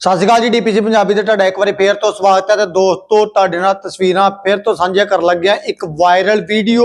ਸਤਿ ਸ਼੍ਰੀ ਅਕਾਲ ਜੀ ਡੀਪੀਸੀ ਪੰਜਾਬੀ ਤੇ ਤੁਹਾਡਾ ਇੱਕ ਵਾਰੀ ਫੇਰ ਤੋਂ ਸਵਾਗਤ ਹੈ ਤੇ ਦੋਸਤੋ, ਤੁਹਾਡੇ ਨਾਲ ਤਸਵੀਰਾਂ ਫੇਰ ਤੋਂ ਸਾਂਝੀਆਂ ਕਰਨ ਲੱਗਿਆ ਇੱਕ ਵਾਇਰਲ ਵੀਡੀਓ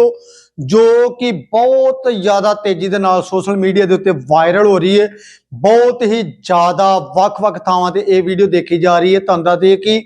ਜੋ ਕਿ ਬਹੁਤ ਜ਼ਿਆਦਾ ਤੇਜ਼ੀ ਦੇ ਨਾਲ ਸੋਸ਼ਲ ਮੀਡੀਆ ਦੇ ਉੱਤੇ ਵਾਇਰਲ ਹੋ ਰਹੀ ਹੈ। ਬਹੁਤ ਹੀ ਜ਼ਿਆਦਾ ਵੱਖ-ਵੱਖ ਥਾਵਾਂ ਤੇ ਇਹ ਵੀਡੀਓ ਦੇਖੀ ਜਾ ਰਹੀ ਹੈ। ਤੁਹਾਨੂੰ ਦੱਸ ਦਈਏ ਕਿ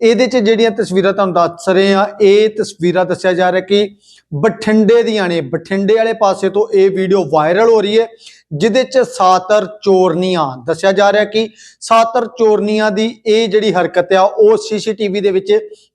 ਇਹਦੇ 'ਚ ਜਿਹੜੀਆਂ ਤਸਵੀਰਾਂ ਤੁਹਾਨੂੰ ਦੱਸ ਰਹੇ ਆ ਇਹ ਤਸਵੀਰਾਂ ਦੱਸਿਆ ਜਾ ਰਿਹਾ ਕਿ ਬਠਿੰਡੇ ਦੀਆਂ ਨੇ। ਬਠਿੰਡੇ ਵਾਲੇ ਪਾਸੇ ਤੋਂ ਇਹ ਵੀਡੀਓ ਵਾਇਰਲ ਹੋ ਰਹੀ ਹੈ, ਜਿਹਦੇ 'ਚ ਸਾਤਰ ਚੋਰਨੀਆਂ, ਦੱਸਿਆ ਜਾ ਰਿਹਾ ਕਿ ਸਾਤਰ ਚੋਰਨੀਆਂ ਦੀ ਇਹ ਜਿਹੜੀ ਹਰਕਤ ਆ, ਉਹ ਸੀਸੀਟੀਵੀ ਦੇ ਵਿੱਚ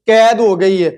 ਕੈਦ ਹੋ ਗਈ ਹੈ।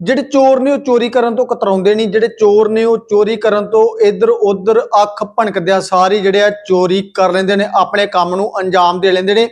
ਜਿਹੜੇ ਚੋਰ ਨੇ ਉਹ ਚੋਰੀ ਕਰਨ ਤੋਂ ਕਤਰਾਉਂਦੇ ਨਹੀਂ, ਜਿਹੜੇ ਚੋਰ ਨੇ ਉਹ ਚੋਰੀ ਕਰਨ ਤੋਂ ਇੱਧਰ ਉੱਧਰ ਅੱਖ ਭਣਕਦਿਆਂ ਸਾਰੇ ਜਿਹੜੇ ਆ ਚੋਰੀ ਕਰ ਲੈਂਦੇ ਨੇ, ਆਪਣੇ ਕੰਮ ਨੂੰ ਅੰਜਾਮ ਦੇ ਲੈਂਦੇ ਨੇ।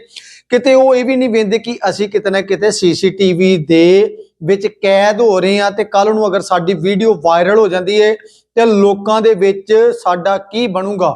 ਕਿਤੇ ਉਹ ਇਹ ਵੀ ਨਹੀਂ ਵੇਂਦੇ ਕਿ ਅਸੀਂ ਕਿਤੇ ਨਾ ਕਿਤੇ ਸੀਸੀਟੀਵੀ ਦੇ ਵਿੱਚ ਕੈਦ ਹੋ ਰਹੇ ਆ ਤੇ ਕੱਲ ਨੂੰ ਅਗਰ ਸਾਡੀ ਵੀਡੀਓ ਵਾਇਰਲ ਹੋ ਜਾਂਦੀ ਹੈ ਤੇ ਲੋਕਾਂ ਦੇ ਵਿੱਚ ਸਾਡਾ ਕੀ ਬਣੂਗਾ?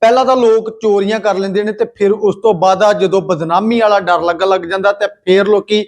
ਪਹਿਲਾਂ ਤਾਂ ਲੋਕ ਚੋਰੀਆਂ ਕਰ ਲੈਂਦੇ ਨੇ ਤੇ ਫਿਰ ਉਸ ਤੋਂ ਬਾਅਦ ਜਦੋਂ ਬਦਨਾਮੀ ਵਾਲਾ ਡਰ ਲੱਗਣ ਲੱਗ ਜਾਂਦਾ ਤੇ ਫਿਰ ਲੋਕੀ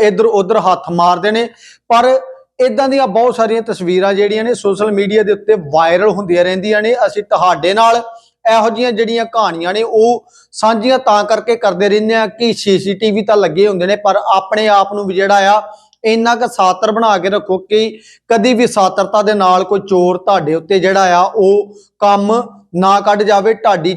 ਇੱਧਰ ਉੱਧਰ ਹੱਥ ਮਾਰਦੇ ਨੇ। ਪਰ ਇਦਾਂ ਦੀਆਂ ਬਹੁਤ ਸਾਰੀਆਂ ਤਸਵੀਰਾਂ ਜਿਹੜੀਆਂ ਨੇ ਸੋਸ਼ਲ ਮੀਡੀਆ ਦੇ ਉੱਤੇ ਵਾਇਰਲ ਹੁੰਦੀਆਂ ਰਹਿੰਦੀਆਂ ਨੇ। ਅਸੀਂ ਤੁਹਾਡੇ ਨਾਲ ਇਹੋ ਜਿਹੀਆਂ ਜਿਹੜੀਆਂ ਕਹਾਣੀਆਂ ਨੇ, ਉਹ ਸਾਂਝੀਆਂ ਤਾਂ ਕਰਕੇ ਕਰਦੇ ਰਹਿੰਦੇ ਆ ਕਿ ਸੀਸੀਟੀਵੀ ਤਾਂ ਲੱਗੇ ਹੁੰਦੇ ਨੇ, ਪਰ ਆਪਣੇ ਆਪ ਨੂੰ ਵੀ ਜਿਹੜਾ ਆ, ਇੰਨਾ ਕੁ ਸਾਤਰ ਬਣਾ ਕੇ ਰੱਖੋ ਕਿ ਕਦੀ ਵੀ ਸਾਤਰਤਾ ਦੇ ਨਾਲ ਕੋਈ ਚੋਰ ਤੁਹਾਡੇ ਉੱਤੇ ਜਿਹੜਾ ਆ, ਉਹ ਕੰਮ ਨਾ ਕੱਢ ਜਾਵੇ, ਤੁਹਾਡੀ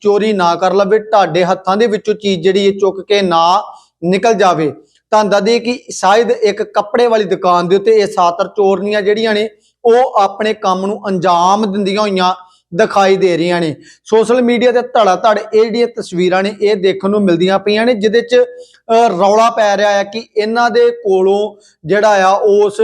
ਚੋਰੀ ਨਾ ਕਰ ਲਵੇ, ਤੁਹਾਡੇ ਹੱਥਾਂ ਦੇ ਵਿੱਚੋਂ ਚੀਜ਼ ਜਿਹੜੀ ਇਹ ਚੁੱਕ ਕੇ ਨਾ ਨਿਕਲ ਜਾਵੇ। ਤਾਂ ਦੱਸਦੇ ਕਿ ਸ਼ਾਇਦ ਇੱਕ ਕੱਪੜੇ ਵਾਲੀ ਦੁਕਾਨ ਦੇ ਉੱਤੇ ਇਹ ਸਾਤਰ ਚੋਰਨੀਆਂ ਜਿਹੜੀਆਂ ਨੇ, ਉਹ ਆਪਣੇ ਕੰਮ ਨੂੰ ਅੰਜਾਮ ਦਿੰਦੀਆਂ ਹੋਈਆਂ ਦਿਖਾਈ ਦੇ ਰਹੀਆਂ ਨੇ। ਸੋਸ਼ਲ ਮੀਡੀਆ ਤੇ ਧੜਾ ਧੜ ਇਹ ਜਿਹੜੀਆਂ ਤਸਵੀਰਾਂ ਨੇ ਇਹ ਦੇਖਣ ਨੂੰ ਮਿਲਦੀਆਂ ਪਈਆਂ ਨੇ ਜਿਹਦੇ 'ਚ ਅ, ਰੌਲਾ ਪੈ ਰਿਹਾ ਹੈ ਕਿ ਇਹਨਾਂ ਦੇ ਕੋਲੋਂ ਜਿਹੜਾ ਆ ਉਸ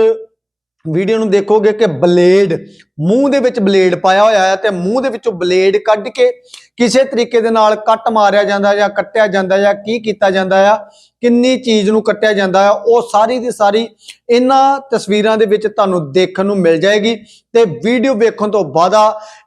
ਵੀਡੀਓ ਨੂੰ ਦੇਖੋਗੇ ਕਿ ਬਲੇਡ ਮੂੰਹ ਦੇ ਵਿੱਚ ਬਲੇਡ ਪਾਇਆ ਹੋਇਆ ਹੈ ਤੇ ਮੂੰਹ ਦੇ ਵਿੱਚੋਂ ਬਲੇਡ ਕੱਢ ਕੇ ਕਿਸੇ ਤਰੀਕੇ ਦੇ ਨਾਲ ਕੱਟ ਮਾਰਿਆ ਜਾਂਦਾ ਜਾਂ ਕੱਟਿਆ ਜਾਂਦਾ ਜਾਂ ਕੀ ਕੀਤਾ ਜਾਂਦਾ ਆ, ਕਿੰਨੀ ਚੀਜ਼ ਨੂੰ ਕੱਟਿਆ ਜਾਂਦਾ ਆ, ਉਹ ਸਾਰੀ ਦੀ ਸਾਰੀ ਇਹਨਾਂ ਤਸਵੀਰਾਂ ਦੇ ਵਿੱਚ ਤੁਹਾਨੂੰ ਦੇਖਣ ਨੂੰ ਮਿਲ ਜਾਏਗੀ ਤੇ ਵੀਡੀਓ ਵੇਖਣ ਤੋਂ ਬਾਅਦ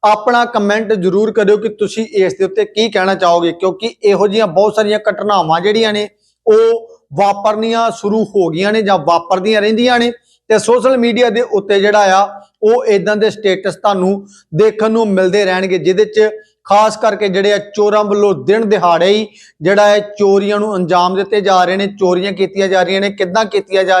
ਆਪਣਾ ਕਮੈਂਟ ਜ਼ਰੂਰ ਕਰਿਓ ਕਿ ਤੁਸੀਂ ਇਸ ਦੇ ਉੱਤੇ ਕੀ ਕਹਿਣਾ ਚਾਹੋਗੇ, ਕਿਉਂਕਿ ਇਹੋ ਜਿਹੀਆਂ ਬਹੁਤ ਸਾਰੀਆਂ ਘਟਨਾਵਾਂ ਜਿਹੜੀਆਂ ਨੇ, ਉਹ ਵਾਪਰਨੀਆਂ ਸ਼ੁਰੂ ਹੋ ਗਈਆਂ ਨੇ ਜਾਂ ਵਾਪਰਦੀਆਂ ਰਹਿੰਦੀਆਂ ਨੇ। ਤੇ ਸੋਸ਼ਲ ਮੀਡੀਆ ਦੇ ਉੱਤੇ ਜਿਹੜਾ ਆ, ਉਹ ਇਦਾਂ ਦੇ ਸਟੇਟਸ ਤੁਹਾਨੂੰ ਦੇਖਣ ਨੂੰ ਮਿਲਦੇ ਰਹਿਣਗੇ, ਜਿਹਦੇ 'ਚ ਖਾਸ ਕਰਕੇ ਜਿਹੜੇ ਆ ਚੋਰਾਂ ਵੱਲੋਂ ਦਿਨ ਦਿਹਾੜੇ ਹੀ ਜਿਹੜਾ ਹੈ ਚੋਰੀਆਂ ਨੂੰ ਅੰਜਾਮ ਦਿੱਤੇ ਜਾ ਰਹੇ ਨੇ, ਚੋਰੀਆਂ ਕੀਤੀਆਂ ਜਾ ਰਹੀਆਂ ਨੇ, ਕਿੱਦਾਂ ਕੀਤੀਆਂ ਜਾ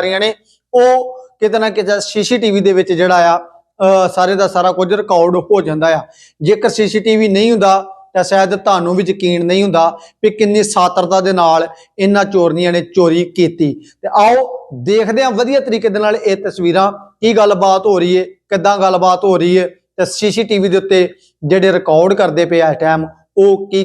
ਰਹੀਆਂ ਨੇ, ਉਹ ਕਿਤੇ ਨਾ ਕਿਤੇ ਸੀਸੀਟੀਵੀ ਦੇ ਵਿੱਚ ਜਿਹੜਾ ਆ ਸਾਰੇ ਦਾ ਸਾਰਾ ਕੁਝ ਰਿਕਾਰਡ ਹੋ ਜਾਂਦਾ ਆ। ਜੇਕਰ ਸੀਸੀਟੀਵੀ ਨਹੀਂ ਹੁੰਦਾ ਤਾਂ ਸ਼ਾਇਦ ਤੁਹਾਨੂੰ ਵੀ ਯਕੀਨ ਨਹੀਂ ਹੁੰਦਾ ਕਿ ਕਿੰਨੀ ਸਾਤਰਤਾ ਦੇ ਨਾਲ ਇਹਨਾਂ ਚੋਰਨੀਆਂ ਨੇ ਚੋਰੀ ਕੀਤੀ। ਤੇ ਆਓ ਦੇਖਦੇ ਹਾਂ ਵਧੀਆ ਤਰੀਕੇ ਦੇ ਨਾਲ ਇਹ ਤਸਵੀਰਾਂ ਕੀ ਗੱਲਬਾਤ ਹੋ ਰਹੀ ਹੈ ਕਿੱਦਾਂ ਗੱਲਬਾਤ ਹੋ ਰਹੀ ਹੈ ਤੇ ਸੀਸੀਟੀਵੀ ਦੇ ਉੱਤੇ ਜਿਹੜੇ ਰਿਕਾਰਡ ਕਰਦੇ ਪਏ ਆ ਟਾਈਮ ਉਹ ਕੀ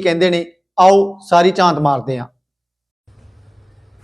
ਕਹਿੰਦੇ ਨੇ? ਆਓ ਸਾਰੀ ਚਾਂਤ ਮਾਰਦੇ ਹਾਂ।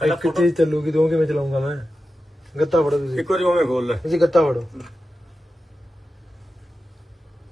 ਇੱਕ ਚੀਜ਼ ਚੱਲੂਗੀ ਦੋ ਕਿਵੇਂ ਚਲਾਉਂਗਾ ਮੈਂ? ਗੱਤਾ ਫੜੋ ਤੁਸੀਂ। ਇੱਕ ਵਾਰੀ ਉਵੇਂ ਖੋਲ ਲੈ। ਤੁਸੀਂ ਗੱਤਾ ਫੜੋ।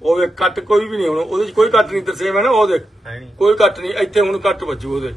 ਉਹ ਵੇ ਕੱਟ ਕੋਈ ਵੀ ਨਹੀਂ ਹੁਣ ਉਹਦੇ ਚ ਕੋਈ ਕੱਟ ਨਹੀਂ ਦੱਸੇ ਮੈਂ ਨਾ ਉਹ ਦੇਖ। ਕੋਈ ਕੱਟ ਨਹੀਂ ਇੱਥੇ ਹੁਣ ਕੱਟ ਵੱਜੂ ਉਹਦੇ।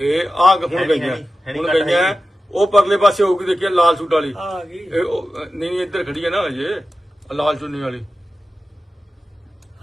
ਇਹ ਆ ਹੁਣ ਹੈ ਗਈਆਂ। ਹੈ ਹੈ ਹੁਣ ਹੈ ਗਈਆਂ। ਉਹ ਪਰਲੇ ਪਾਸੇ ਹੋਊਗੀ ਦੇਖਿਆ ਲਾਲ ਸੂਟ ਵਾਲੀ। ਆ ਗਈ। ਇਹ ਉਹ, ਨਹੀਂ ਨਹੀਂ ਇੱਧਰ ਖੜੀ ਹੈ ਨਾ ਅਜੇ ਆਹ ਲਾਲ ਚੁੰਨੀ ਵਾਲੀ।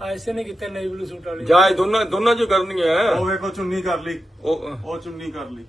ਐਸੇ ਨਹੀਂ ਕਿਤੇ ਨੇਵੀ ਬਲੂ ਸੂਟ ਵਾਲੀ। ਜਾਂ ਇਹ ਦੋਨਾਂ ਦੋਨਾਂ ਚ ਕਰਨੀਆਂ। ਉਹ ਵੇਖੋ ਚੁੰਨੀ ਕਰ ਲਈ। ਉਹ ਉਹ ਚੁੰਨੀ ਕਰ ਲਈ।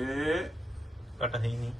ਇਹ ਕੱਟ ਹੈ ਹੀ ਨਹੀਂ।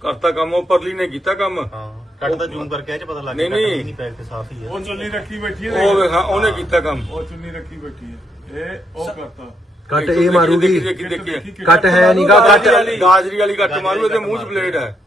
ਕਰਤਾ ਕੰਮ ਉਹ ਪਰਲੀ ਨੇ ਕੀਤਾ ਕੰਮ। ਹਾਂ ਕੱਟ ਤਾਂ ਜ਼ੂਮ ਕਰਕੇ ਇਹ ਚ ਪਤਾ ਲੱਗ ਨਹੀਂ, ਨਹੀਂ। ਹੈ ਨਹੀਂ ਪੈਕ ਤੇ ਸਾਫ਼ ਹੀ ਹੈ। ਉਹ ਚੁੰਨੀ ਰੱਖੀ ਬੈਠੀ ਹੈ ਉਹ ਵੇਖ ਹਾਂ ਉਹਨੇ ਕੀਤਾ ਕੰਮ। ਉਹ ਚੁੰਨੀ ਰੱਖੀ ਬੈਠੀ ਹੈ। ਇਹ ਉਹ ਕਰਤਾ। ਕੱਟ ਇਹ ਮਾਰੂਗੀ। ਦੇਖੀ ਦੇਖੀ ਦੇਖੀ। ਕੱਟ ਹੈ ਨੀਗਾ ਕੱਟ। ਗਾਜਰੀ ਵਾਲੀ ਗਾਜਰੀ ਵਾਲੀ ਕੱਟ ਮਾਰੂ ਇਹਦੇ ਮੂੰਹ 'ਚ ਬਲੇਡ ਹੈ।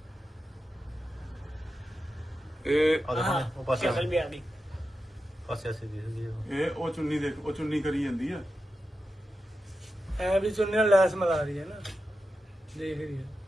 ਇਹ ਉਹ ਦੇਖੋ ਨਾ, ਉਹ ਪਾਸੇ ਅਸਲ ਵੀ ਆ ਗਈ ਪਾਸੇ ਅਸੇ ਦਿਖਦੀ ਹੈ ਉਹ। ਇਹ ਉਹ ਚੁੰਨੀ ਦੇਖ ਉਹ ਚੁੰਨੀ ਕਰੀ ਜਾਂਦੀ ਆ। ਐ ਵੀ ਚੁੰਨੀ ਨਾਲ ਲੈਸ ਮਿਲਾ ਰਹੀ ਹੈ ਨਾ। ਦੇਖ ਰਹੀ ਹੈ। ਦੇ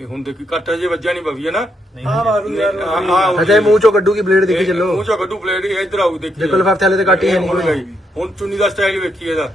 ਇਹ ਹੁਣ ਦੇਖੀ ਕੱਟ ਹਜੇ ਵੱਜਿਆ ਨਹੀਂ ਹੈ ਨਾ। ਆ ਮਾਰੂ ਯਾਰ ਆ ਆ ਅਜੇ ਮੂੰਹ ਚੋਂ ਕੱਢੂਗੀ ਬਲੇਡ ਦੇਖੀ ਚੱਲੋ। ਮੂੰਹ ਚੋਂ ਕੱਢੂ ਇਹ ਇੱਧਰ ਆਊ ਦੇਖੀ ਦੇਖੋ ਲਿਫਾਫੇ ਵਾਲੇ ਤੇ ਕੱਟ ਹੀ ਨਹੀਂ। ਗਈ ਹੁਣ ਚੁੰਨੀ ਦਾ ਸਟਾਈਲ ਵੇਖੀ ਇਹਦਾ।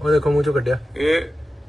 ਉਹ ਦੇਖੋ ਮੂੰਹ ਚੋਂ ਕੱਢਿਆ। ਇਹ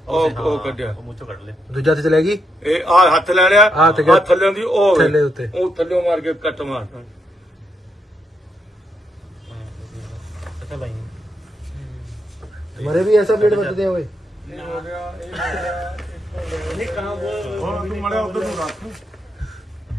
ਉਹ ਉਹ ਕੱਢਿਆ। ਮੂੰਹ ਚੋਂ ਕੱਢ ਲਿਆ। ਦੂਜਾ ਤੇ ਚਲੇ ਗਈ? ਇਹ ਆ ਹੱਥ ਲੈ ਲਿਆ। ਆਹ ਥੱਲੇ ਦੀ ਉਹ। ਥੱਲੇ ਉੱਤੇ। ਉਹ ਥੱਲੇ ਮਾਰ ਕੇ ਕੱਟ ਮਾਰ ਅੱਛਾ ਲਾਈ ਮਰੇ ਵੀ ਐਸਾ ਬਲੇਡ ਵੱਜਦੇ ਹੋਏ ਉਹ ਤੂੰ ਮੜਿਆ ਉਧਰ ਨੂੰ ਰੱਖ।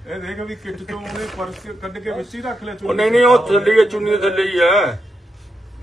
ਇਹ ਦੇਖ ਵੀ ਕਿੱਟ ਤੋਂ ਉਹਨੇ ਪਰਸ ਕੱਢ ਕੇ ਵਿੱਚ ਹੀ ਰੱਖ ਲਿਆ ਉਹ ਨਹੀਂ ਨਹੀਂ ਉਹ ਥੱਲੇ ਹੀ ਚੁੰਨੀ ਦੇ ਥੱਲੇ ਹੀ ਹੈ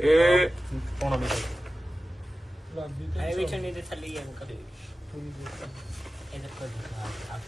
ਇਹ ਪਾਉਣਾ ਵੀ ਲੱਗੀ ਐ ਵੀ ਚੰਨੀ ਦੇ ਥੱਲੇ ਹੀ ਆ ਅੰਕਲ।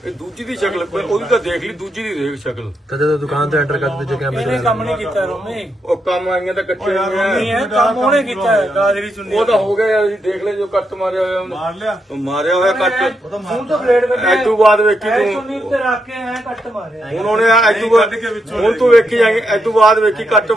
ਇਹ ਦੂਜੀ ਦੀ ਸ਼ਕਲ ਉਹਦੀ ਤਾਂ ਦੇਖ ਲਈ ਦੂਜੀ ਦੀ ਦੇਖ ਸ਼ਕਲ। ਤਾਂ ਜਦੋਂ ਦੁਕਾਨ ਤੇ ਐਂਟਰ ਕਰਦੇ ਦੂਜੇ ਕੈਮਰੇ ਇਹਨੇ ਕੰਮ ਨਹੀਂ ਕੀਤਾ ਰੋਮੀ। ਉਹ ਕੰਮ ਆਈਆਂ ਤਾਂ ਕੱਚੇ ਨਹੀਂ ਇਹ ਕੰਮ ਉਹਨੇ ਕੀਤਾ ਹੈ ਗਾਜਰੀ ਚੁੰਨੀ ਉਹ ਤਾਂ ਹੋ ਗਿਆ ਯਾਰ ਜੀ ਦੇਖ ਲੈ ਜੋ ਕੱਟ ਮਾਰਿਆ ਹੋਇਆ ਉਹਨੇ। ਮਾਰ ਲਿਆ। ਉਹ ਮਾਰਿਆ ਹੋਇਆ ਕੱਟ। ਹੁਣ ਤੋਂ ਬਲੇਡ ਕੱਢਿਆ। ਐਤੂ ਬਾਅਦ ਵੇਖੀ ਤੂੰ। ਚੁੰਨੀ ਉੱਤੇ ਰੱਖ ਕੇ ਐ ਕੱਟ ਮਾਰਿਆ। ਹੁਣ ਉਹਨੇ ਐਤੂ ਬਾਅਦ ਹੁਣ ਤੂੰ ਵੇਖੀ ਜਾਏਂਗੇ ਐਤੂ ਬਾਅਦ ਵੇਖੀ ਕੱਟ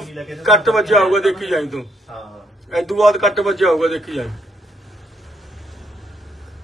ਕੱਟ ਵੱਜਿਆ ਹੋਊਗਾ ਦੇਖੀ ਜਾਈਂ ਤੂੰ। ਹਾਂ। ਐਤੂ ਬਾਅਦ ਕੱਟ ਵੱਜਿਆ ਹੋਊਗਾ ਦੇਖੀ ਜਾਈਂ।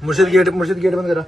ਮੁਰਸ਼ਿਦ ਗੇਟ ਮੁਰਸ਼ਿਦ ਗੇਟ ਬੰਦ ਕਰਾ।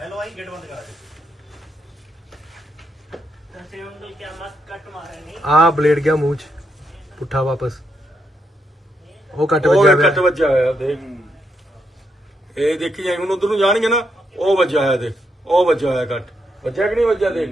ਹੈਲੋ ਆਈ ਗੇਟ ਬੰਦ ਕਰਾ ਦੇ। ਆ ਬਲੇਡ ਗਿਆ ਮੂੰਹ ਚ ਪੁੱਠਾ ਵਾਪਸ। ਉਹ ਕੱਟ ਉਹ ਵੱਜਿਆ ਵੇਖ ਕੱਟ। ਵੱਜਿਆ ਹੋਇਆ ਦੇਖ। ਇਹ ਦੇਖੀ ਜਾਈਂ ਹੁਣ ਉਧਰ ਨੂੰ ਜਾਣਗੇ ਨਾ ਉਹ ਵੱਜਿਆ ਹੋਇਆ ਦੇਖ। ਉਹ ਵੱਜਿਆ ਹੋਇਆ ਕੱਟ। ਵੱਜਿਆ ਕਿ ਨਹੀਂ ਵੱਜਿਆ ਦੇਖ?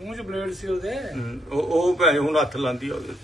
ਮੂੰਹ 'ਚ ਬਲੇਡ ਸੀ ਉਹਦੇ। ਉਹ ਉਹ ਭੈਣ ਹੁਣ ਹੱਥ ਲਾਂਦੀ ਆ ਉਹਦੇ।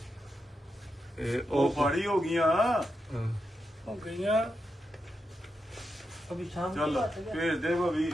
ਇਹ ਉਹ ਉਹ ਫਾੜੀ ਹੋ ਗਈਆਂ। ਹਾਂ। ਉਹ ਗਈਆਂ। ਅਭੀ ਸ਼ਾਮ ਚੱਲ ਭੇਜ ਦੇ ਭਾਬੀ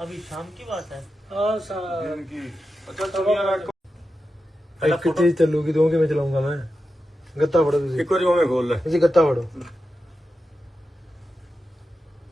अभी शाम की बात है ਆ ਸਾ ਦੇਣ ਕੀ ਅੱਛਾ ਚੁੰਨੀਆਂ ਰੱਖ ਇੱਕ ਚੀਜ਼ ਚੱਲੂਗੀ ਦੋ ਕਿਵੇਂ ਚਲਾਉਂਗਾ ਮੈਂ ਗੱਤਾ ਫੜੋ ਤੁਸੀਂ ਇੱਕ ਵਾਰੀ ਉਵੇਂ ਖੋਲ ਲੈ ਤੁਸੀਂ ਗੱਤਾ ਫੜੋ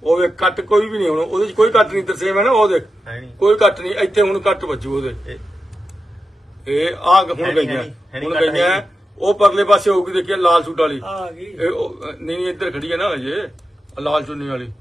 ਉਹ ਵੇ ਕੱਟ ਕੋਈ ਵੀ ਨਹੀਂ ਹੁਣ ਉਹਦੇ ਚ ਕੋਈ ਕੱਟ ਨਹੀਂ ਤਰਸੇਮ ਹੈ ਨਾ ਉਹ ਦੇਖ है नहीं ਕੋਈ ਕੱਟ ਨਹੀਂ ਇੱਥੇ ਹੁਣ ਕੱਟ ਵੱਜੂ ਉਹਦੇ ਇਹ- ਇਹ ਆ ਹੁਣ ਹੈ ਨੀ, ਗਈਆਂ ਹੈ ਨੀ, ਹੈ ਨੀ, ਹੁਣ ਕੱਟ ਹੈ ਗਈਆਂ ਨੀ। ਉਹ ਪਰਲੇ ਪਾਸੇ ਹੋ ਗਈ ਦੇਖੀ ਲਾਲ ਸੂਟ ਵਾਲੀ। ਆ ਗਈ। ਨਹੀਂ ਇੱਧਰ ਖੜੀ ਹੈ ਨਾ ਅਜੇ ਲਾਲ ਚੁੰਨੀ ਵਾਲੀ।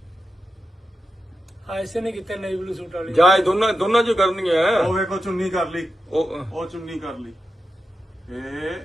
ਹਾਂ ਇਸੇ ਨੇ ਨਈ ਬਲੂ ਸੂਟ ਵਾਲੀ। ਜਾਂ ਇਹ ਦੋਨਾਂ ਦੋਨਾਂ ਚੋਂ ਕਰਨੀ ਹੈ ਉਹ ਵੇਖੋ ਚੁੰਨੀ ਕਰ ਲਈ। ਉਹ ਚੁੰਨੀ ਕਰ ਲਈ। ਇਹ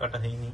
ਕੱਟ ਹੈ ਨਹੀਂ।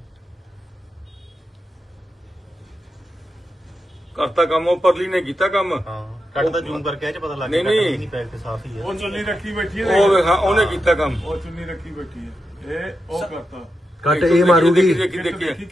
ਕਰਤਾ ਕੰਮ ਉਹ ਪਰਲੀ ਨੇ ਕੀਤਾ ਕੰਮ। ਹਾਂ ਕੱਟ ਜ਼ੂਮ ਕਰਕੇ ਇਹ ਚ ਪਤਾ ਲੱਗ ਨਹੀਂ, ਨਹੀਂ। ਨਹੀਂ ਪੈਕ ਤੇ ਸਾਫ਼ ਹੀ ਹੈ। ਉਹ ਚੁੰਨੀ ਰੱਖੀ ਬੈਠੀ ਹੈ ਉਹ ਵੇਖ, ਉਹਨੇ ਕੀਤਾ ਕੰਮ। ਉਹ ਚੁੰਨੀ ਰੱਖੀ ਬੈਠੀ ਹੈ। ਇਹ ਉਹ ਕਰਤਾ। ਕੱਟ ਇਹ ਮਾਰੂਗੀ।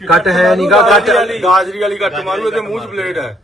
ਕੱਟ ਹੈ ਨਹੀਂਗਾ ਕੱਟ। ਗਾਜਰੀ ਵਾਲੀ ਕੱਟ ਮਾਰੂ ਇਹਦੇ ਮੂੰਹ 'ਚ ਬਲੇਡ ਹੈ।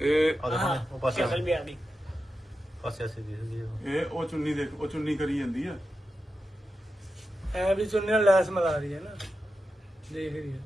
ਇਹ ਉਹ ਚੁੰਨੀ ਦੇਖ ਉਹ ਚੁੰਨੀ ਕਰੀ ਜਾਂਦੀ ਆ। ਐ ਵੀ ਚੁੰਨੀ ਨਾਲ ਲੈਸ ਮਲਾ ਰਹੀ ਹੈ ਨਾ। ਦੇਖ ਰਹੀ ਹੈ।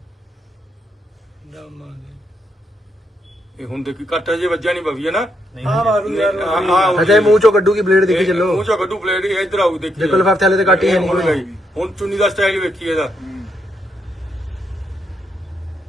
ਡਾਮਾ ਦੇ ਇਹ ਹੁਣ ਦੇਖੀ ਕੱਟ ਜੇ ਵੱਜਿਆ ਨਹੀਂ ਬਵੀਆ ਨਾ। ਆ ਮਾਰੂ ਯਾਰ ਅਜੇ ਮੂੰਹ ਚੋਂ ਕੱਢੂ ਕੀ ਬਲੇਡ ਦੇਖੀ ਚੱਲੋ? ਮੂੰਹ ਚੋਂ ਕੱਢੂ ਬਲੇਡ ਹੀ ਇੱਧਰ ਆਉ ਦੇਖੀ ਦੇਖੋ ਲਫਾਫੇ ਥੱਲੇ ਤੇ ਕਾਟੀ ਹੈ ਨਹੀਂ। ਕੋਈ ਹੁਣ ਚੁੰਨੀ ਦਾ ਸਟਾਈਲ ਵੇਖੀ ਇਹਦਾ।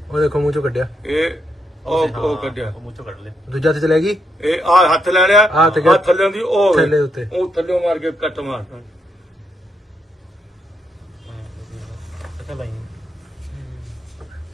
ਉਹ ਦੇਖੋ ਮੂੰਹ ਚੋਂ ਕੱਢਿਆ। ਇਹ ਉਹ ਉਹ ਕੱਢਿਆ। ਮੂੰਹ ਚੋਂ ਕੱਢ ਲੈ ਦੂਜਾ ਤੇ ਚਲੇ ਗਈ? ਇਹ ਆ ਹੱਥ ਲੈ ਲਿਆ ਆ ਥੱਲੇ ਦੀ ਉਹ ਥੱਲੇ ਉੱਤੇ। ਉਹ ਥੱਲੇ ਮਾਰ ਕੇ ਕੱਟ ਮਾਰ।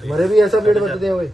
ਮਰੇ ਵੀ ਐਸਾ ਬਲੇਡ ਵੱਜਦੇ ਹੋਏ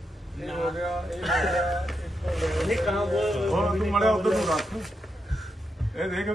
ਨਹੀਂ ਕਾਂ ਇਹ ਦੇਖ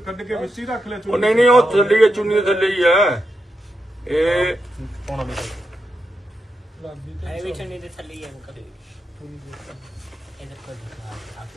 ਕੱਢ ਕੇ ਰੱਖ ਲਿਆ ਨਹੀਂ ਨਹੀਂ ਉਹ ਥੱਲੇ ਹੀ ਚੁੰਨੀ ਦੇ ਥੱਲੇ ਹੀ। ਆ ਇਹ ਪਾਉਣਾ ਵੀ ਐ ਵੀ ਚੰਨੀ ਦੇ ਥੱਲੇ ਹੀ ਹੈ ਅੰਕਲ।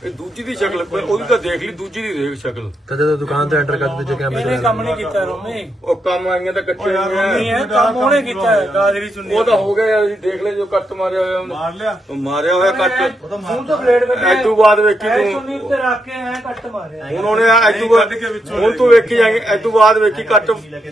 ਇਹ ਦੂਜੀ ਦੀ ਸ਼ਕਲ ਉਹਦੀ ਤਾਂ ਦੇਖ ਲਈ ਦੂਜੀ ਦੀ ਦੇਖ ਸ਼ਕਲ। ਤਾਂ ਜਦੋਂ ਦੁਕਾਨ ਤੇ ਐਂਟਰ ਕਰਦੇ ਇਹਨੇ ਕੈਮਰੇ ਕੰਮ ਨਹੀਂ ਕੀਤਾ ਰੋਮੀ। ਉਹ ਕੰਮ ਆਈਆਂ ਤਾਂ ਕੱਚੇ ਨਹੀਂ ਇਹ ਕੰਮ ਉਹਨੇ ਕੀਤਾ ਹੈ ਗਾਜਰੀ ਚੁੰਨੀ ਉਹ ਤਾਂ ਹੋ ਗਿਆ ਯਾਰ ਜੀ ਦੇਖ ਲੈ ਜੋ ਕੱਟ ਮਾਰਿਆ ਹੋਇਆ ਉਹਨੇ। ਮਾਰ ਲਿਆ। ਉਹ ਮਾਰਿਆ ਹੋਇਆ ਕੱਟ। ਹੁਣ ਤੋਂ ਬਲੇਡ ਕੱਢਿਆ। ਐਤੂ ਬਾਅਦ ਵੇਖੀ ਤੂੰ। ਚੁੰਨੀ ਉੱਤੇ ਰੱਖ ਕੇ ਐ ਕੱਟ ਮਾਰਿਆ। ਹੁਣ ਉਹਨੇ ਐਤੂ ਬਾਅਦ ਹੁਣ ਤੂੰ ਵੇਖੀ ਜਾਏਂਗੇ ਐਤੂ ਬਾਅਦ ਵੇਖੀ ਕੱਟ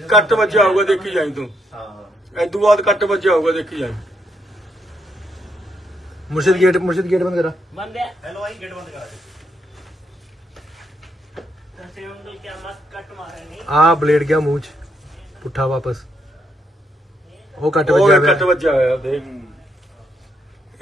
ਕੱਟ ਵੱਜਿਆ ਹੋਊਗਾ ਦੇਖੀ ਜਾਈਂ ਤੂੰ। हाँ ਐਤੂ ਬਾਅਦ ਕੱਟ ਵੱਜਿਆ ਹੋਊਗਾ ਦੇਖੀ ਜਾਈਂ। ਮੁਰਸ਼ਿਦ ਗੇਟ ਮੁਰਸ਼ਿਦ ਗੇਟ ਬੰਦ ਕਰਾ। ਬੰਦ ਹੈ। ਹੈਲੋ ਆਈ ਗੇਟ ਬੰਦ ਕਰਾ ਆ ਬਲੇਡ ਗਿਆ ਮੂੰਹ ਚ ਪੁੱਠਾ ਵਾਪਸ। ਉਹ ਕੱਟ ਵੱਜਿਆ ਹੋਇਆ ਕੱਟ ਵੱਜਿਆ ਹੋਇਆ ਦੇਖ।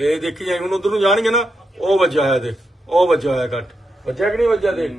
ਇਹ ਦੇਖੀ ਜਾਈ ਹੁਣ ਉਧਰ ਨੂੰ ਜਾਣਗੇ ਨਾ ਉਹ ਵੱਜਿਆ ਹੋਇਆ ਦੇਖ। ਉਹ ਵੱਜਿਆ ਹੋਇਆ ਕੱਟ। ਵੱਜਿਆ ਕਿ ਨਹੀਂ ਵੱਜਿਆ ਦੇਖ?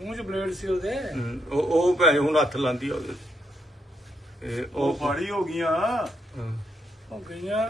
ਮੂੰਹ ਚ ਬਲੇਡ ਸੀ ਉਹਦੇ। ਉਹ ਉਹ ਭੈ ਹੁਣ ਹੱਥ ਲਾਂਦੀ ਉਹਦੇ। ਉਹ ਫਾੜੀ ਹੋ ਗਈਆਂ। ਹੋ ਗਈਆਂ।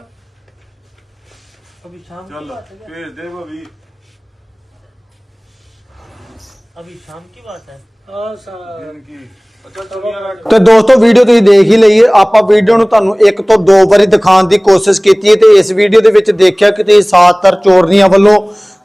ਅਭੀ ਸ਼ਾਮ की ਚੱਲ बात है ਭੇਜ ਦੇ ਭਾਬੀ अभी शाम की बात है ਆ ਸਾ ਦੇਣ ਕੀ ਅੱਛਾ ਚੁੰਨੀਆਂ ਰੱਖ ਤੇ ਦੋਸਤੋ ਵੀਡੀਓ ਤੁਸੀਂ ਦੇਖ ਹੀ ਲਈਏ ਆਪਾਂ ਵੀਡੀਓ ਨੂੰ ਤੁਹਾਨੂੰ ਇੱਕ ਤੋਂ ਦੋ ਵਾਰੀ ਦਿਖਾਉਣ ਦੀ ਕੋਸ਼ਿਸ਼ ਕੀਤੀ ਹੈ ਤੇ ਇਸ ਵੀਡੀਓ ਦੇ ਵਿੱਚ ਦੇਖਿਆ ਕਿ ਤੁਸੀਂ ਸਾਤਰ ਚੋਰਨੀਆਂ ਵੱਲੋਂ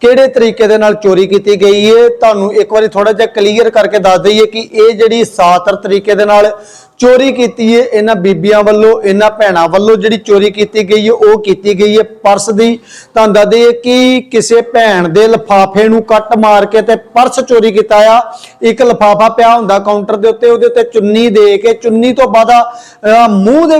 ਕਿਹੜੇ ਤਰੀਕੇ ਦੇ ਨਾਲ ਚੋਰੀ ਕੀਤੀ ਗਈ ਹੈ ਤੁਹਾਨੂੰ ਇੱਕ ਵਾਰੀ ਥੋੜਾ ਜਿਹਾ ਕਲੀਅਰ ਕਰਕੇ ਦੱਸ ਦਈਏ ਕਿ ਇਹ ਜਿਹੜੀ ਸਾਤਰ ਤਰੀਕੇ ਦੇ ਨਾਲ ਚੋਰੀ ਕੀਤੀ ਹੈ ਇਹਨਾਂ ਬੀਬੀਆਂ ਵੱਲੋਂ ਇਹਨਾਂ ਭੈਣਾਂ ਵੱਲੋਂ ਜਿਹੜੀ ਚੋਰੀ ਕੀਤੀ ਗਈ ਹੈ ਉਹ ਕੀਤੀ ਗਈ ਹੈ ਪਰਸ ਦੀ। ਤੁਹਾਨੂੰ ਦੱਸ ਦਈਏ ਕਿ ਕਿਸੇ ਭੈਣ ਦੇ ਲਫਾਫੇ ਨੂੰ ਕੱਟ ਮਾਰ ਕੇ ਤੇ ਪਰਸ ਚੋਰੀ ਕੀਤਾ ਆ। ਇੱਕ ਲਫਾਫਾ ਪਿਆ ਹੁੰਦਾ ਕਾਊਂਟਰ ਦੇ ਉੱਤੇ ਉਹਦੇ ਉੱਤੇ ਚੁੰਨੀ ਦੇ ਕੇ ਚੁੰਨੀ ਤੋਂ ਬਾਅਦ ਅਹ, ਮੂੰਹ ਦੇ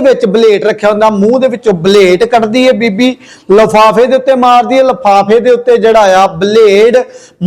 ਵਿੱਚ ਬਲੇਟ ਰੱਖਿਆ ਹੁੰਦਾ ਮੂੰਹ ਦੇ ਵਿੱਚੋਂ ਬਲੇਟ ਕੱਢਦੀ ਹੈ ਬੀਬੀ। ਲਫਾਫੇ ਦੇ ਉੱਤੇ ਮਾਰਦੀ ਹੈ ਲਫਾਫੇ ਦੇ ਉੱਤੇ ਜਿਹੜਾ ਆ ਬਲੇਡ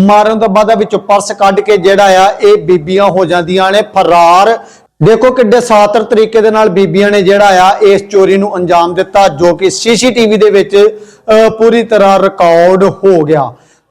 ਮਾਰਨ ਤੋਂ ਬਾਅਦ ਵਿੱਚੋਂ ਪਰਸ ਕੱਢ ਕੇ ਜਿਹੜਾ ਆ ਇਹ ਬੀਬੀਆਂ ਹੋ ਜਾਂਦੀਆਂ ਨੇ ਫਰਾਰ ਦੇਖੋ ਕਿੱਡੇ ਸਾਤਰ ਤਰੀਕੇ ਦੇ ਨਾਲ ਬੀਬੀਆਂ ਨੇ ਜਿਹੜਾ ਆ ਇਸ ਚੋਰੀ ਨੂੰ ਅੰਜਾਮ ਦਿੱਤਾ, ਜੋ ਕਿ ਸੀਸੀਟੀਵੀ ਦੇ ਵਿੱਚ ਪੂਰੀ ਤਰ੍ਹਾਂ ਰਿਕਾਰਡ ਹੋ ਗਿਆ।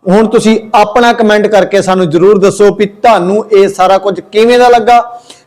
ਹੁਣ ਤੁਸੀਂ ਆਪਣਾ ਕਮੈਂਟ ਕਰਕੇ ਸਾਨੂੰ ਜਰੂਰ ਦੱਸੋ ਵੀ ਤੁਹਾਨੂੰ ਇਹ ਸਾਰਾ ਕੁਝ ਕਿਵੇਂ ਦਾ ਲੱਗਾ?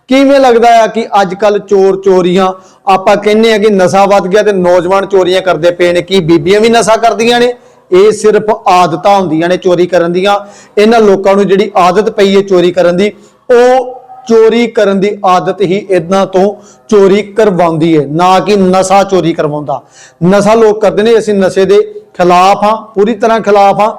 ਕਿਵੇਂ ਲੱਗਦਾ ਆ ਕਿ ਅੱਜ ਕੱਲ ਚੋਰ ਚੋਰੀਆਂ, ਆਪਾਂ ਕਹਿੰਦੇ ਆ ਕਿ ਨਸ਼ਾ ਵੱਧ ਗਿਆ ਤੇ ਨੌਜਵਾਨ ਚੋਰੀਆਂ ਕਰਦੇ ਪਏ ਨੇ, ਕੀ ਬੀਬੀਆਂ ਵੀ ਨਸ਼ਾ ਕਰਦੀਆਂ ਨੇ? ਇਹ ਸਿਰਫ ਆਦਤਾਂ ਹੁੰਦੀਆਂ ਨੇ ਚੋਰੀ ਕਰਨ ਦੀਆਂ। ਇਹਨਾਂ ਲੋਕਾਂ ਨੂੰ ਜਿਹੜੀ ਆਦਤ ਪਈ ਹੈ ਚੋਰੀ ਕਰਨ ਦੀ, ਉਹ ਚੋਰੀ ਕਰਨ ਦੀ ਆਦਤ ਹੀ ਇਹਨਾਂ ਤੋਂ ਚੋਰੀ ਕਰਵਾਉਂਦੀ ਹੈ ਨਾ ਕਿ ਨਸ਼ਾ ਚੋਰੀ ਕਰਵਾਉਂਦਾ। ਨਸ਼ਾ ਲੋਕ ਕਰਦੇ ਨੇ, ਅਸੀਂ ਨਸ਼ੇ ਦੇ ਖਿਲਾਫ ਹਾਂ, ਪੂਰੀ ਤਰ੍ਹਾਂ ਖਿਲਾਫ ਹਾਂ,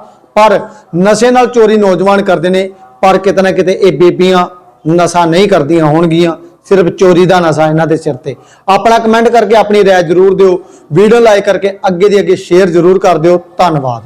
ਪਰ ਨਸ਼ੇ ਨਾਲ ਚੋਰੀ ਨੌਜਵਾਨ ਕਰਦੇ ਨੇ, ਪਰ ਕਿਤੇ ਨਾ ਕਿਤੇ ਇਹ ਬੇਬੀਆਂ ਨਸ਼ਾ ਨਹੀਂ ਕਰਦੀਆਂ ਹੋਣਗੀਆਂ, ਸਿਰਫ ਚੋਰੀ ਦਾ ਨਸ਼ਾ ਇਹਨਾਂ ਦੇ ਸਿਰ ਤੇ। ਆਪਣਾ ਕਮੈਂਟ ਕਰਕੇ ਆਪਣੀ ਰਾਏ ਜ਼ਰੂਰ ਦਿਓ, ਵੀਡੀਓ ਲਾਈਕ ਕਰਕੇ ਅੱਗੇ ਦੀ ਅੱਗੇ ਸ਼ੇਅਰ ਜ਼ਰੂਰ ਕਰ ਦਿਓ, ਧੰਨਵਾਦ।